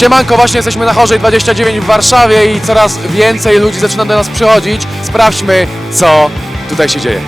Siemanko, właśnie jesteśmy na Chorzej 29 w Warszawie i coraz więcej ludzi zaczyna do nas przychodzić. Sprawdźmy, co tutaj się dzieje.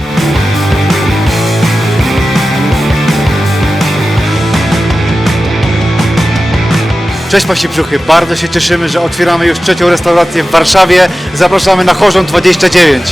Cześć Pasipczuchy, bardzo się cieszymy, że otwieramy już trzecią restaurację w Warszawie. Zapraszamy na Chorzą 29.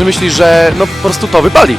Czy myślisz, że no po prostu to wypali?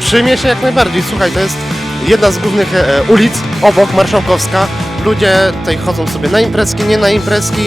Przyjmie się jak najbardziej. Słuchaj, to jest jedna z głównych e, ulic obok Marszałkowska. Ludzie tutaj chodzą sobie na imprezki, nie na imprezki.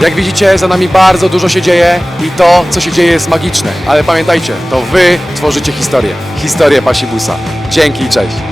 Jak widzicie, za nami bardzo dużo się dzieje i to, co się dzieje jest magiczne. Ale pamiętajcie, to wy tworzycie historię. Historię Pasibusa. Dzięki i cześć.